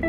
He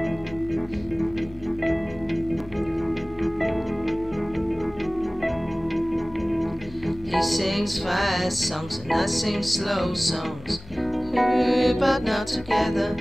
sings fast songs and I sing slow songs, but not together.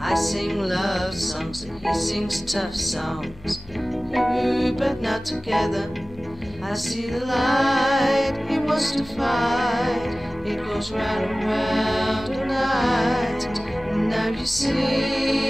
I sing love songs and he sings tough songs, but not together. I see the light, he wants to fight, it goes round and round the night. Now you see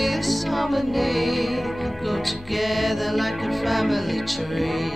harmony go together like a family tree.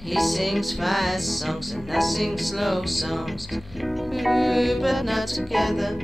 He sings fast songs and I sing slow songs, Ooh, but not together.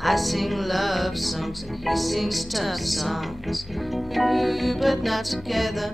I sing love songs and he sings tough songs, Ooh, but not together.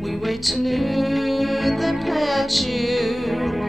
We wait till noon, then play our tune,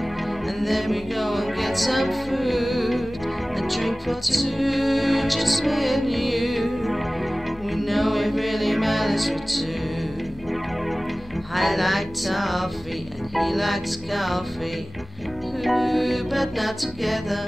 and then we go and get some food and drink for two, just me for two. I like toffee and he likes coffee, Ooh, but not together.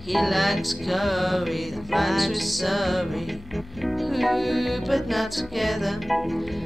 He likes curry that rhymes with Surrey, Ooh, but not together.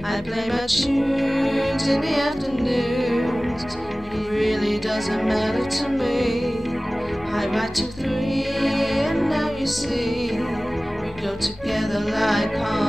I play my tunes in the afternoons, it really doesn't matter to me. I write to three and now you see, we go together like harmony.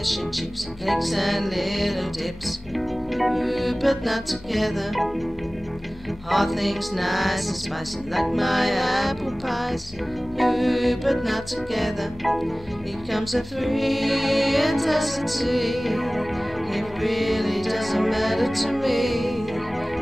Fish and chips and cakes and little dips, but not together. All things nice and spicy like my apple pies, but not together. He comes at three and tea. It really doesn't matter to me,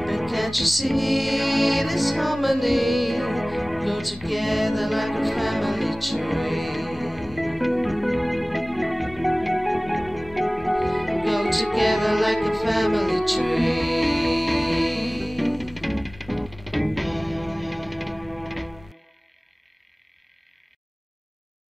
but can't you see this harmony go together like a family tree? Together like a family tree.